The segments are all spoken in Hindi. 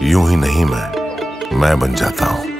यूँ ही नहीं मैं मैं बन जाता हूँ।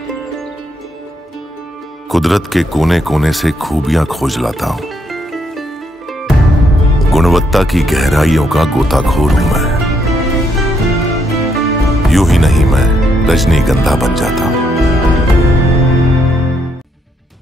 कुदरत के कोने कोने से खूबियाँ खोज लाता हूँ। गुणवत्ता की गहराइयों का गोताखोर हूँ मैं। यूँ ही नहीं मैं रजनीगंधा बन जाता हूँ।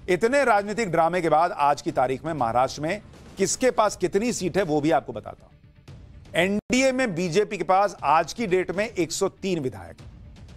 इतने राजनीतिक ड्रामे के बाद आज की तारीख में महाराष्ट्र में किसके पास कितनी सीट है वो भी आपको बताता हूँ। में बीजेपी के पास आज की डेट में 103 विधायक।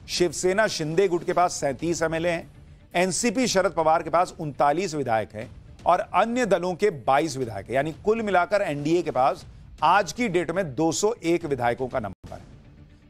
शिवसेना शिंदे गुट के पास सैंतीस एमएलए हैं। एनसीपी शरद पवार के पास उनतालीस विधायक हैं और अन्य दलों के 22 विधायक हैं। यानी कुल मिलाकर एनडीए के पास आज की डेट में 201 विधायकों का नंबर है।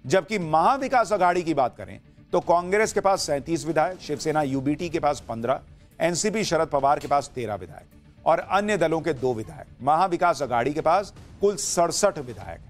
जबकि महाविकास अघाड़ी की बात करें तो कांग्रेस के पास सैंतीस विधायक, शिवसेना यूबीटी के पास पंद्रह, एनसीपी शरद पवार के पास तेरह विधायक और अन्य दलों के दो विधायक। महाविकास अघाड़ी के पास कुल सड़सठ विधायक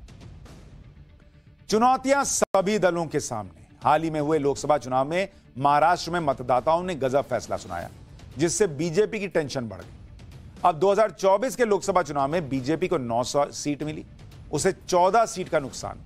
चुनौतियाँ सभी दलों के सामने। हाल ही में हुए लोकसभा चुनाव में महाराष्ट्र में मतदाताओं ने गजब फैसला सुनाया, जिससे बीजेपी की टेंशन बढ़ गई। अब 2024 के लोकसभा चुनाव में बीजेपी को 900 सीट मिली, उसे 14 सीट का नुकसान।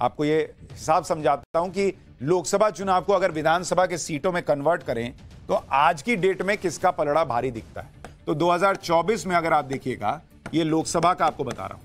आपको यह हिसाब समझाता हूँ कि लोकसभा चुनाव को अगर विधानसभा के सीटों में कन्वर्ट करें तो आज की डेट में किसका पलड़ा भारी दिखता है? तो 2024 में अगर आप देखिएगा, ये लोकसभा का आपको बता रहा हूँ।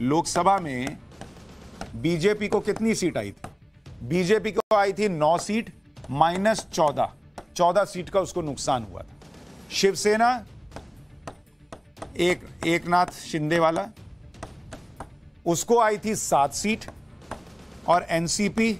लोकसभा में बीजेपी को कितनी सीट आई थी? बीजेपी को आई थी नौ सीट, माइनस चौदह। चौदह सीट का उसको नुकसान हुआ था। शिवसेना, एक एक नाथ शिंदे वाला उसको आई थी सात सीट और एनसीपी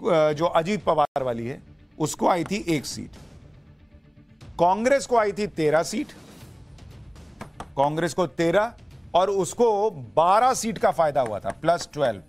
जो अजीत पवार वाली है, उसको आई थी एक सीट। कांग्रेस को आई थी तेरह सीट। कांग्रेस को तेरह और उसको बारह सीट का फ़ायदा हुआ था प्लस ट्वेल्व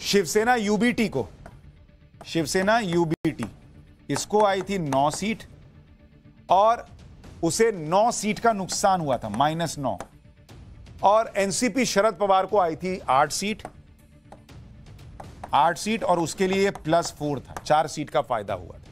शिवसेना यूबीटी को, शिवसेना यूबीटी इसको आई थी नौ सीट और उसे नौ सीट का नुकसान हुआ था माइनस नौ। और एनसीपी शरद पवार को आई थी आठ सीट आठ सीट और उसके लिए प्लस फोर था, चार सीट का फ़ायदा हुआ था।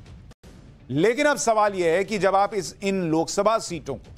लेकिन अब सवाल यह है कि जब आप इस इन लोकसभा सीटों को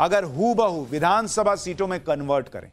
अगर हु बहु विधानसभा सीटों में कन्वर्ट करें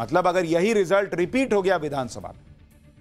मतलब अगर यही रिज़ल्ट रिपीट हो गया विधानसभा में,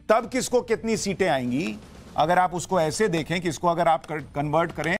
तब किसको कितनी सीटें आएँगी? अगर आप उसको ऐसे देखें कि इसको अगर आप कन्वर्ट करें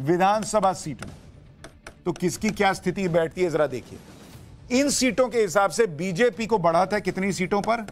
विधानसभा सीट में तो किसकी क्या स्थिति बैठती है जरा देखिए। इन सीटों के हिसाब से बीजेपी को बढ़ा था कितनी सीटों पर?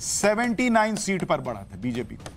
79 सीट पर बढ़ा था बीजेपी को।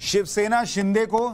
शिवसेना शिंदे को,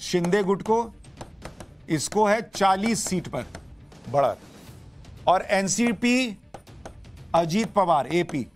शिंदे गुट को इसको है 40 सीट पर बढ़त और एनसीपी अजीत पवार एपी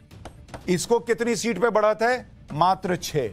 इसको कितनी सीट पे बढ़त है? मात्र छह।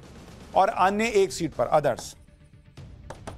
और अन्य एक सीट पर अदर्स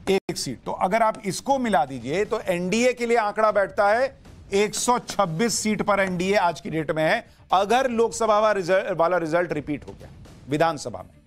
एक सीट। तो अगर आप इसको मिला दीजिए तो एनडीए के लिए आंकड़ा बैठता है। 126 सीट पर एनडीए आज की डेट में है, अगर लोकसभा वाला रिज़ल्ट रिपीट हो गया, विधानसभा में।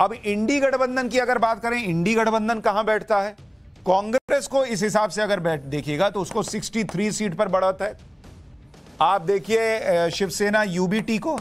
अब इंडी गठबंधन की अगर बात करें इंडी गठबंधन कहाँ बैठता है? कांग्रेस को इस हिसाब से अगर बैठ देखिएगा तो उसको 63 सीट पर बढ़त है। आप देखिए शिवसेना यूबीटी को,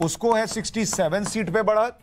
उसको है 67 सीट पे बढ़त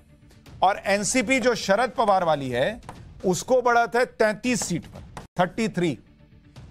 और एनसीपी जो शरद पवार वाली है, उसको बढ़त है 33 सीट पर 33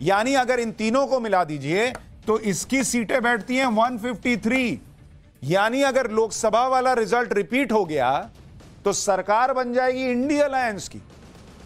यानी अगर इन तीनों को मिला दीजिए तो इसकी सीटें बैठती हैं 153 यानी अगर लोकसभा वाला रिज़ल्ट रिपीट हो गया तो सरकार बन जाएगी इंडिया अलायंस की।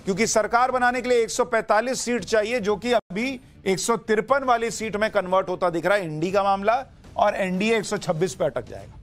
क्योंकि सरकार बनाने के लिए 145 सीट चाहिए, जो कि अभी एक सौ तिरपन वाली सीट में कन्वर्ट होता दिख रहा है। इंडी का मामला और एनडीए 126 पे अटक जाएगा।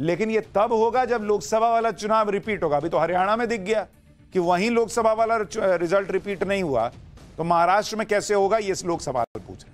लेकिन यह तब होगा जब लोकसभा वाला चुनाव रिपीट होगा। अभी तो हरियाणा में दिख गया कि वहीं लोकसभा वाला रिज़ल्ट रिपीट नहीं हुआ। तो महाराष्ट्र में कैसे होगा, ये सवाल पूछ रहे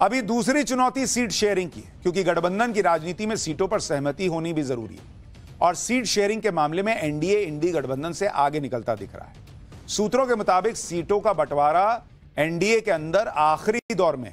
अभी दूसरी चुनौती सीट शेयरिंग की क्योंकि गठबंधन की राजनीति में सीटों पर सहमति होनी भी ज़रूरी है। और सीट शेयरिंग के मामले में एनडीए इंडी गठबंधन से आगे निकलता दिख रहा है। सूत्रों के मुताबिक सीटों का बंटवारा एनडीए के अंदर आखिरी दौर में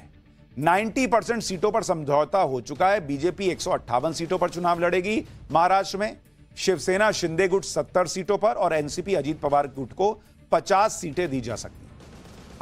90 परसेंट सीटों पर समझौता हो चुका है। बीजेपी एक सौ अट्ठावन सीटों पर चुनाव लड़ेगी महाराष्ट्र में। शिवसेना, शिंदे गुट 70 सीटों पर और एनसीपी अजीत पवार गुट को 50 सीटें दी जा सकती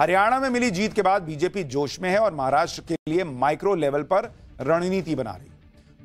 हरियाणा में मिली जीत के बाद बीजेपी जोश में है और महाराष्ट्र के लिए माइक्रो लेवल पर रणनीति बना रही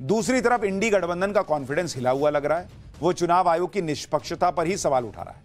दूसरी तरफ़ इंडी गठबंधन का कॉन्फिडेंस हिला हुआ लग रहा है। वो चुनाव आयोग की निष्पक्षता पर ही सवाल उठा रहा है।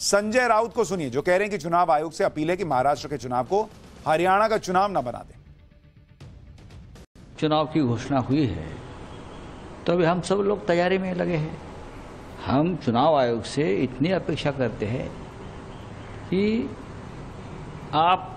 संजय राउत को सुनिए, जो कह रहे हैं कि चुनाव आयोग से अपील है कि महाराष्ट्र के चुनाव को हरियाणा का चुनाव न बना दे। चुनाव की घोषणा हुई है तो अभी हम सब लोग तैयारी में लगे हैं। हम चुनाव आयोग से इतनी अपेक्षा करते हैं कि आप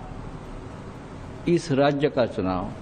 इस राज्य का चुनाव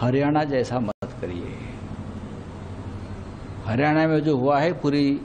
हरियाणा जैसा मत करिए। हरियाणा में जो हुआ है, पूरी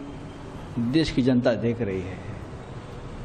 देश की जनता देख रही है।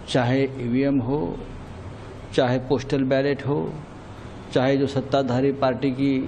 चाहे ईवीएम हो, चाहे पोस्टल बैलेट हो, चाहे जो सत्ताधारी पार्टी की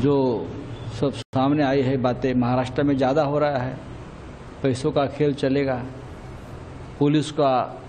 जो सब सामने आई है बातें, महाराष्ट्र में ज़्यादा हो रहा है, पैसों का खेल चलेगा, पुलिस का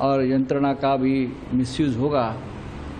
और यंत्रणा का भी मिसयूज होगा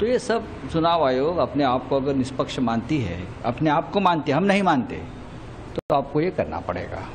तो ये सब चुनाव आयोग अपने आप को अगर निष्पक्ष मानती है, अपने आप को मानती है, हम नहीं मानते। तो आपको ये करना पड़ेगा।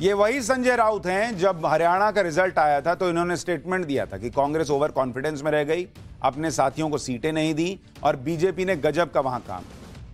ये वही संजय राउत हैं जब हरियाणा का रिज़ल्ट आया था तो इन्होंने स्टेटमेंट दिया था कि कांग्रेस ओवर कॉन्फिडेंस में रह गई अपने साथियों को सीटें नहीं दी और बीजेपी ने गजब का वहाँ काम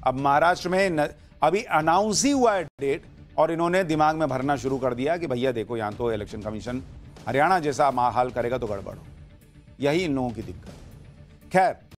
अब महाराष्ट्र में न, अभी अनाउंस ही हुआ है डेट और इन्होंने दिमाग में भरना शुरू कर दिया कि भैया देखो यहाँ तो इलेक्शन कमीशन हरियाणा जैसा हाल करेगा तो गड़बड़ हो। यही इन लोगों की दिक्कत। खैर